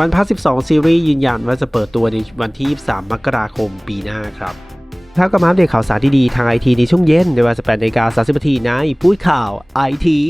วันพัส12 ซีรีส์ยืนยันว่าจะเปิดตัวในวันที่ 23 มกราคมปีหน้าครับข่าก็มาอัปเดตข่าวสารดีๆทางไอทีในช่วงเย็นในเวลา18นาฬิกา30นาทีในพูดข่าวไอที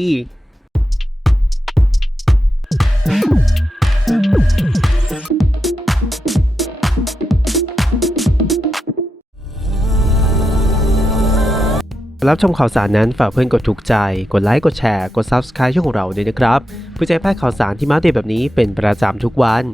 รับชมข่าวสารนั้นฝากเพื่อนกดถูกใจ กดไลค์ กดแชร์ กด Subscribe ช่องของเราด้วยนะครับเพื่อจะให้พลาดข่าวสารที่มาเดตแบบนี้เป็นประจำทุกวัน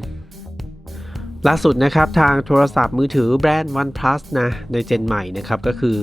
ล่าสุดนะครับทางโทรศัพท์มือถือแบรนด์ OnePlus นะในเจนใหม่นะครับก็คือ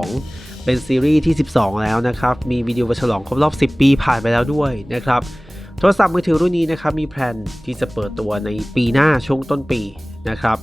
12 เป็นซีรีส์ที่ 12 แล้วนะครับมีวิดีโอฉลองครบรอบ 10 ปีผ่านไปแล้วด้วยนะครับโทรศัพท์มือถือรุ่นนี้นะครับมีแผนที่จะเปิดตัวในปีหน้าช่วงต้นปีนะครับ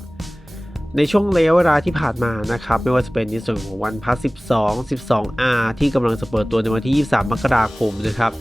ในช่วงระยะเวลาที่ผ่านมานะครับ ไม่ว่าจะเป็นในส่วนของ OnePlus 12 12R ที่กำลังจะเปิดตัวในวันที่ 23 มกราคมนะครับ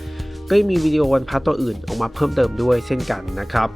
ก็ยังมีวิดีโอ OnePlus ตัวอื่นออกมาเพิ่มเติมด้วยเช่นกันนะครับ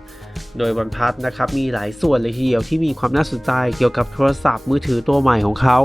โดย OnePlus นะครับมีหลายส่วนเลยทีเดียวที่มีความน่าสนใจเกี่ยวกับโทรศัพท์มือถือตัวใหม่ของเขา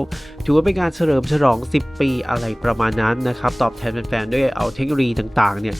ถือว่าเป็นการเฉลิมฉลอง 10 ปีอะไรประมาณนั้นนะครับ ตอบแทนแฟนๆด้วยเอาเทคโนโลยีต่างๆเนี่ย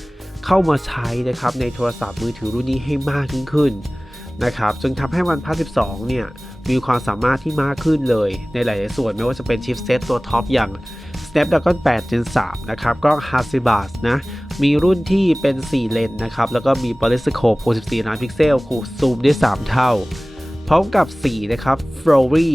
เข้ามาใช้นะครับในโทรศัพท์มือถือรุ่นนี้ให้มากยิ่งขึ้น นะครับจึงทำให้ OnePlus 12 เนี่ย มีความสามารถที่มากขึ้นเลยในหลายๆส่วนไม่ว่าจะเป็นชิปเซตตัวท็อปอย่าง Snapdragon 8 Gen 3 นะครับ กล้อง Hasselblad นะ มีรุ่นที่เป็น 4 เลนส์นะครับ แล้วก็มี Periscope 64 ล้านพิกเซลคูซูมได้ 3 เท่า พร้อมกับสีนะครับ f l o r y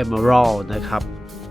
Emerald นะครับ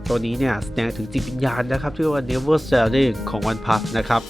ตัวนี้เนี่ยแสดงถึงจิตวิญญาณนะครับที่ว่า Never Selling ของ OnePlus นะครับ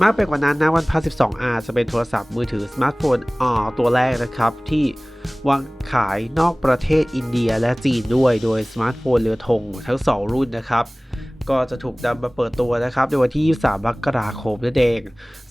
มากไปกว่านั้นนะ OnePlus 12R จะเป็นโทรศัพท์มือถือสมาร์ทโฟน R ตัวแรกนะครับ ที่วางขายนอกประเทศอินเดียและจีนด้วย โดยสมาร์ทโฟนเรือธงทั้ง 2 รุ่นนะครับก็จะถูกนำมาเปิดตัวนะครับ ในวันที่ 23 มกราคมนั่นเอง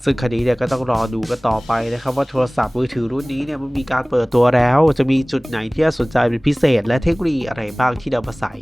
ซึ่งคดีเนี่ยก็ต้องรอดูกันต่อไปนะครับ ว่าโทรศัพท์มือถือรุ่นนี้เนี่ยมันมีการเปิดตัวแล้ว จะมีจุดไหนที่น่าสนใจเป็นพิเศษ และเทคโนโลยีอะไรบ้างที่นำมาใส่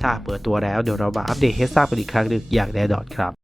ถ้าเปิดตัวแล้วเดี๋ยวเรามาอัปเดตให้ทราบกันอีกครั้งหนึ่งอย่างแน่นอนครับ